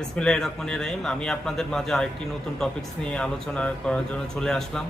বিসমিল্লাহ রহমান রহিম। আমি আপনাদের মাঝে আরেকটি নতুন টপিকস নিয়ে আলোচনা করার জন্য চলে আসলাম।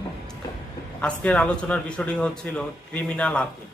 আজকের আলোচনার বিষয়টি হচ্ছিল ক্রিমিনাল আপিল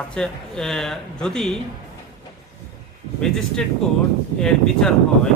আচ্ছা যদি ম্যাজিস্ট্রেট কোর্ট এর বিচার হয়,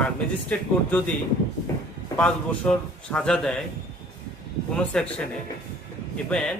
আর ম্যাজিস্ট্রেট কোর্ট যদি পাঁচ বছর সাজা দেয় কোনো সেকশনে এবং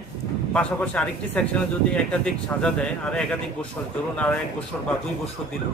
পাশাপাশি আরেকটি সেকশনে যদি একাধিক সাজা দেয়, আর একাধিক বছর ধরুন, আর এক বছর বা দুই বছর দিল,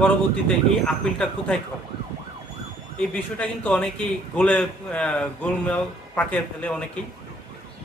পরবর্তীতে এই আপিলটা কোথায় করে এই বিষয়টা কিন্তু অনেকেই গোলে গোলমেল পাকে ফেলে অনেকেই।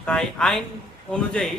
তাই আইন অনুযায়ী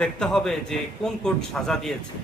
দেখতে হবে যে কোন কোর্ট সাজা দিয়েছে।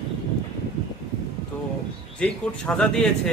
তো যেই কোর্ট সাজা দিয়েছে,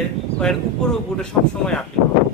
এর উপরে উপরে সবসময় আপিল হবে।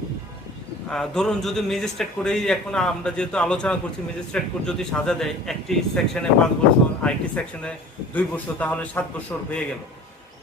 ধরুন যদি ম্যাজিস্ট্রেট করেই এখন আমরা যেহেতু আলোচনা করছি ম্যাজিস্ট্রেট কোর্ট যদি সাজা দেয়, একটি সেকশনে পাঁচ বছর, আরেকটি সেকশনে দুই বছর, তাহলে সাত বছর হয়ে গেল।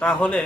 তাহলে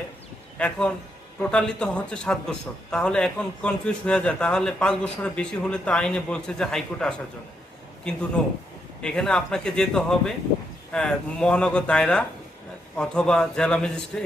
এখন টোটালি তো হচ্ছে সাত বছর। তাহলে এখন কনফিউজ হয়ে যায়। তাহলে পাঁচ বছরের বেশি হলে তো আইনে বলছে যে হাইকোর্টে আসার জন্য। কিন্তু নো এখানে আপনাকে যেতে হবে মহানগর দায়রা অথবা জেলা ম্যাজিস্ট্রেট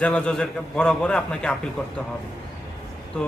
জেলা জজের বরাবরে আপনাকে আপিল করতে হবে। তো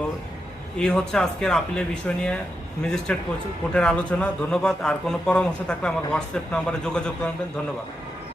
এই হচ্ছে আজকের আপিলের বিষয় নিয়ে ম্যাজিস্ট্রেট কোর্টের আলোচনা। ধন্যবাদ। আর কোনো পরামর্শ থাকলে আমার হোয়াটসঅ্যাপ নাম্বারে যোগাযোগ করবেন। ধন্যবাদ।